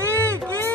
की।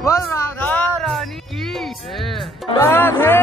बोल राधा रानी की। राधे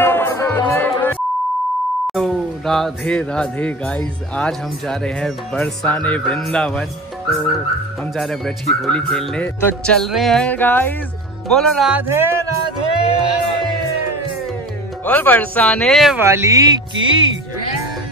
तो राधे राधे गाइस आज हम जा रहे हैं बरसाने वृंदावन। तो हम जा रहे हैं ब्रज की होली खेलने। तो चल रहे हैं गाइस बोलो राधे राधे। बोल बरसाने वाली की।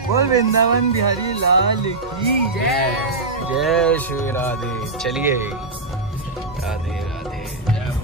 बोल वृंदावन बिहारी लाल की। जय श्री राधे। चलिए। राधे राधे।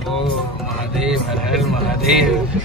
ओ महादेव हर हर महादेव।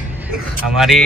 हमारी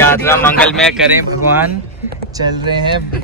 यात्रा मंगलमय करें भगवान। चल रहे हैं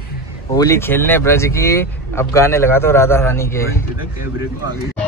होली खेलने ब्रज की। अब गाने लगा दो राधा रानी के।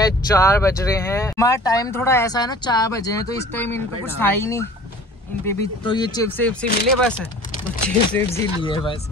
हैं चार बज रहे हैं। हमारा टाइम थोड़ा ऐसा है ना चार बजे हैं तो इस टाइम इनको कुछ था ही नहीं। इन पे भी तो ये चिप्स विप्स ही मिले बस। तो चिप्स विप्स ही लिए बस।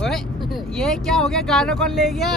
ओए ये क्या हो गया? गाना कौन ले गया?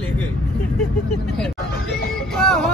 ले गए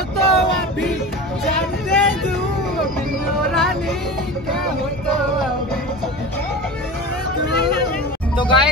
तो अभी कहो तो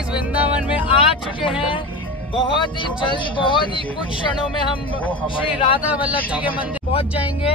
गाइस वृंदावन में आ चुके हैं। बहुत ही जल्द, बहुत ही कुछ क्षणों में हम श्री राधा वल्लभ जी के मंदिर पहुँच जाएँगे।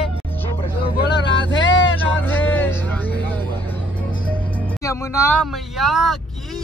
बोलो, राधे राधे। यमुना मैया की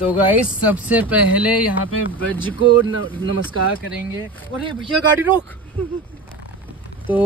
तो गाइस सबसे पहले यहाँ पे ब्रज को नमस्कार करेंगे। अरे भैया, गाड़ी रोक। तो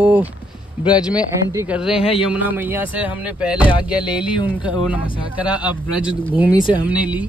ब्रज में एंट्री कर रहे हैं। यमुना मैया से हमने पहले आज्ञा ले ली उनका वो नमस्कार करा। अब ब्रज भूमि से हमने ली।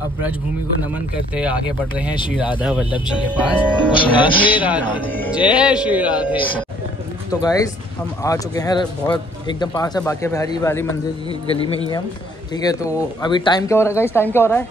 अब ब्रज भूमि को नमन करते आगे बढ़ रहे हैं श्री राधा वल्लभ जी के पास। और राधे राधे। जय श्री राधे। तो गाइज़ हम आ चुके हैं। बहुत एकदम पास है। बाकी बिहारी वाली मंदिर की गली में ही हम। ठीक है तो अभी टाइम क्या हो रहा है गाइज़ टाइम क्या हो रहा है?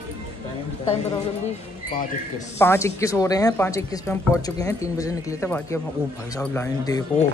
टाइम बताओ जल्दी। पाँच इक्कीस। पाँच इक्कीस हो रहे हैं। पाँच इक्कीस पे हम पहुँच चुके हैं। तीन बजे निकले थे। बाकी अब ओ भाई साहब लाइन देखो।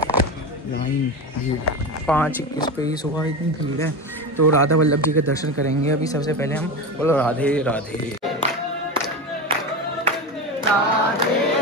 पाँच इक्कीस पे ही सुबह इतनी भीड़ है। तो राधा वल्लभ जी के दर्शन करेंगे अभी। सबसे पहले हम बोलो राधे। राधे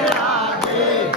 राधे।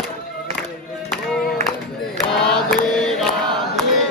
राधे राधे।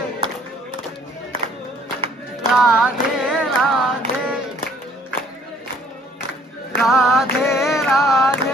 राधे राधे।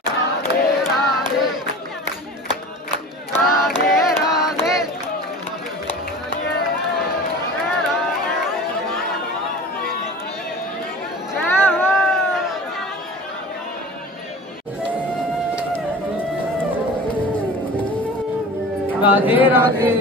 राधे राधे। राधे राधे राधे।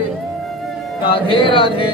राधे राधे।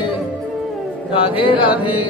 राधे राधे।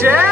जय।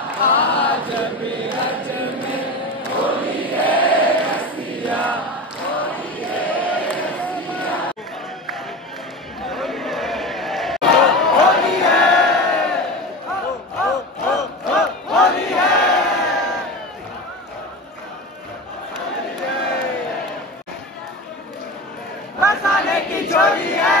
मसाले की चोरी है,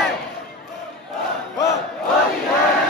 वो, वो, है।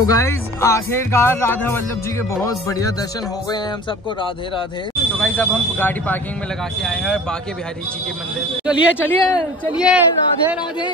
तो गाइज़ आखिरकार राधा वल्लभ जी के बहुत बढ़िया दर्शन हो गए हैं हम सबको। राधे राधे। तो गाइज़ अब हम गाड़ी पार्किंग में लगा के आए हैं बाकी बिहारी जी के मंदिर। चलिए चलिए चलिए, राधे राधे।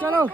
चलो।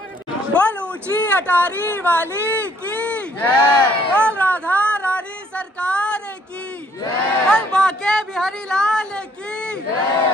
बोल ऊँची अटारी वाली की बोल राधा, रानी सरकार की बोल बाके बिहारी लाल की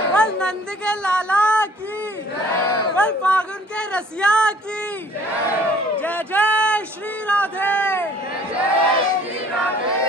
बोल नंद के लाला की बोल फागुन के रसिया की जय जय। श्री राधे। जय श्री राधे।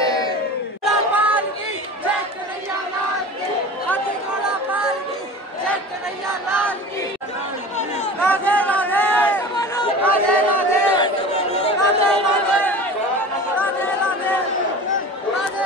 पाल की जय कन्हैया लाल की हाथी घोड़ा पाल की जय कन्हैया लाल की राधे राधे। राधे राधे। राधे राधे। राधे राधे। राधे राधे राधे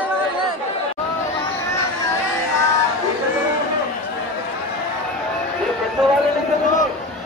राधे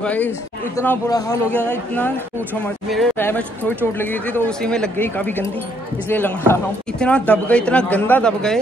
guys इतना बुरा हाल हो गया था, इतना पूछो मत। मेरे पैर में थोड़ी चोट लगी थी तो उसी में लग गई काफ़ी गंदी, इसलिए लगा रहा हूँ। इतना दब गए, इतना गंदा दब गए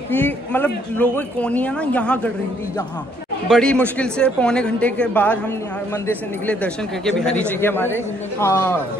कि मतलब लोगों की कोनियाँ ना यहाँ गड़ रही थी, यहाँ। बड़ी मुश्किल से पौने घंटे के बाद हम मंदिर से निकले, दर्शन करके बिहारी जी के हमारे। हाँ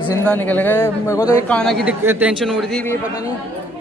ज़िंदा निकल गए। मेरे को तो एक काना की टेंशन हो रही थी, ये पता नहीं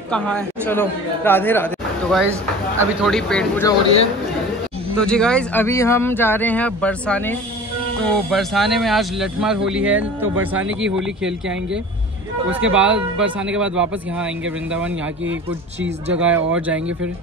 कहाँ है। चलो, राधे राधे। तो गाइज़ अभी थोड़ी पेट पूजा हो रही है। तो जी गाइज़ अभी हम जा रहे हैं बरसाने। तो बरसाने में आज लठमार होली है तो बरसाने की होली खेल के आएँगे। उसके बाद बरसाने के बाद वापस यहाँ आएँगे वृंदावन यहाँ की कुछ चीज़ जगह और जाएँगे फिर।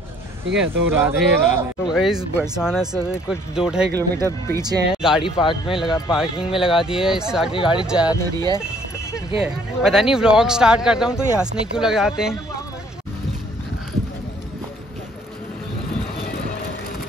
ठीक है? तो राधे राधे। तो इस बरसाना से कुछ दो ढाई किलोमीटर पीछे है। गाड़ी पार्क में लगा पार्किंग में लगा दी है इससे आगे गाड़ी जा नहीं रही है। ठीक है? पता नहीं व्लॉग स्टार्ट करता हूँ तो ये हंसने क्यों लग जाते हैं?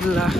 ला।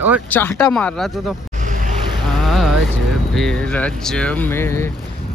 और चाटा मार रहा तू तो। आज बिरज में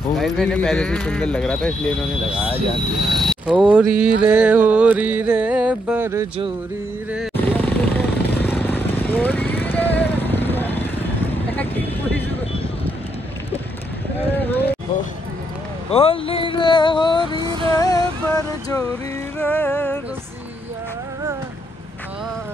मैंने पहले से सुंदर लग रहा था इसलिए इन्होंने लगाया जान। होरी रे होरी रे बरजोरी रे। होरी रे। होली रे होरी रे बरजोरी रे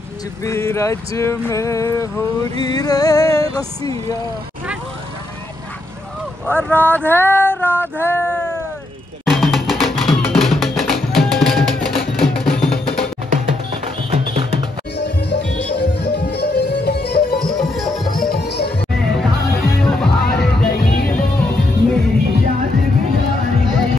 आज में में होरी रे रसिया। और राधे राधे।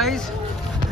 गाइस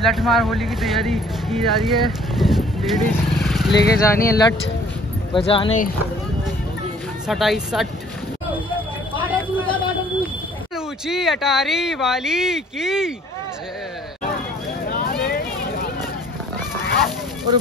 लठमार होली की तैयारी की जा रही है। लेडीज़ लेके जानी है लठ, बजाने। सटाई सट। ऊँची अटारी वाली की। और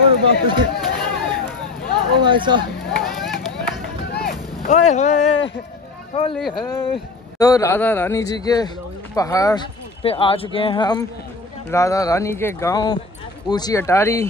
और ओ भाई साहब। ओए होली है तो राधा रानी जी के पहाड़ पे आ चुके हैं हम। राधा रानी के गाँव, ऊँची अटारी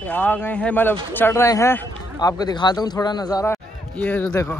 पे आ गए हैं मतलब चढ़ रहे हैं। आपको दिखाता हूँ थोड़ा नज़ारा। ये देखो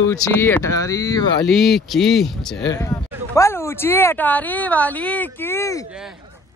ऊँची अटारी वाली की जय। बोल ऊँची अटारी वाली की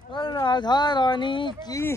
बल राधा रानी की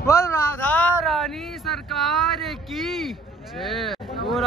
बल राधा रानी सरकार की जय।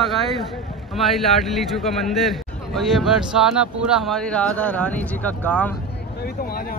गाइस हमारी लाडली जू का मंदिर। और ये बरसाना पूरा हमारी राधा रानी जी का गाँव।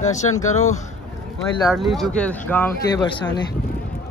दर्शन करो। हमारी लाडली जू के गाँव के बरसाने।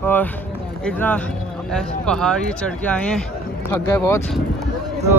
और इतना पहाड़ ये चढ़ के आए हैं। थक गए बहुत। तो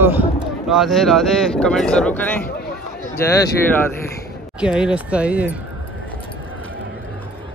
राधे राधे कमेंट ज़रूर करें। जय श्री राधे। क्या ही रास्ता है ये?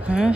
हैं?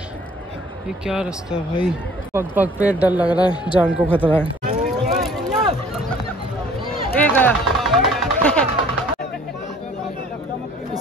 ये क्या रास्ता भाई? पग पग पे डर लग रहा है। जान को खतरा है।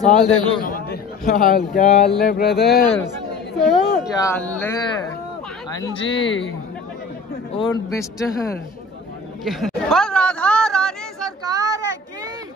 हाल देखो हाल क्या हाल है ब्रदर्स क्या हाल है हाँ जी और मिस्टर क्या- राधा रानी सरकार है की?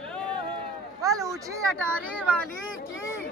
बोल बोल ऊँची अटारी वाली की?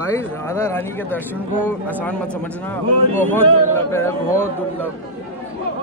भाई राधा रानी के दर्शन को आसान मत समझना। बहुत दुर्लभ है बहुत दुर्लभ।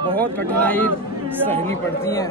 बहुत कठिनाई सहनी पड़ती है।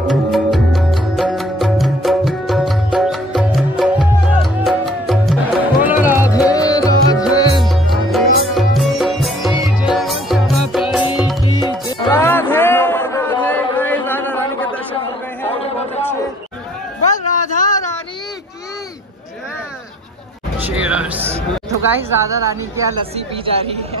गाइस राधा रानी के यहाँ लस्सी पी जा रही है।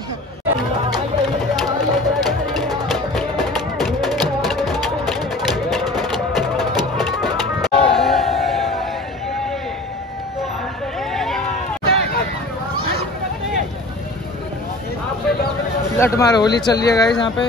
लट मार, होली चल रही है गाइस यहाँ पे।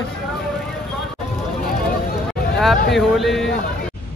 हैप्पी होली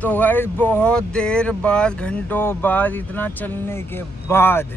तो गाइस बहुत देर बाद, घंटों बाद, इतना चलने के बाद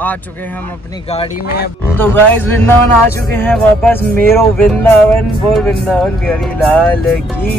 आ चुके हैं हम अपनी गाड़ी में। तो गाइस वृंदावन आ चुके हैं वापस। मेरो वृंदावन बोल वृंदावन बिहारी लाल की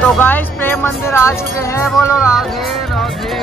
तो गाइस प्रेम मंदिर आ चुके हैं। बोलो राधे राधे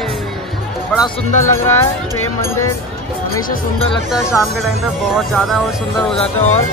बड़ा सुंदर लग रहा है प्रेम मंदिर। हमेशा सुंदर लगता है। शाम के टाइम पे बहुत ज़्यादा और सुंदर हो जाता है और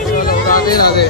चलो राधे राधे।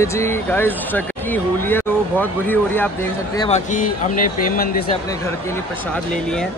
राधे जी गाइस की होली है तो बहुत बुरी हो रही है, आप देख सकते हैं। बाकी हमने प्रेम मंदिर से अपने घर के लिए प्रसाद ले लिए हैं।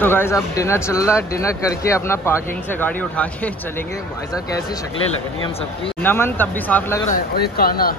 तो गाइस अब डिनर चल रहा है डिनर करके अपना पार्किंग से गाड़ी उठा के चलेंगे। भाई साहब, कैसी शक्लें लग रही हैं हम सबकी। नमन तब भी साफ़ लग रहा है, और ये काना।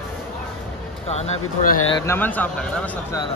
काना भी थोड़ा है, नमन साफ़ लग रहा है बस सबसे ज़्यादा।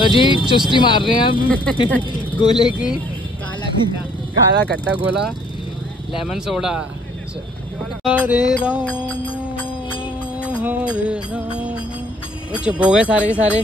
तो जी चुस्की मार रहे हैं हम गोले की। काला कट्टा। गोला। Lemon soda Hare Ram Hare Ram. वो चुप हो गए सारे के सारे।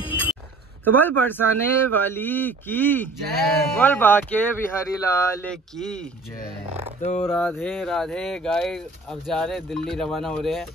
तो बल बरसाने वाली की। जय। बल बाके बिहारी लाल की। जय। तो राधे राधे गाय अब जा रहे दिल्ली रवाना हो रहे हैं।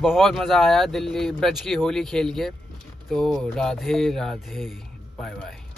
बहुत मज़ा आया दिल्ली ब्रज की होली खेल के। तो राधे राधे। Bye, bye.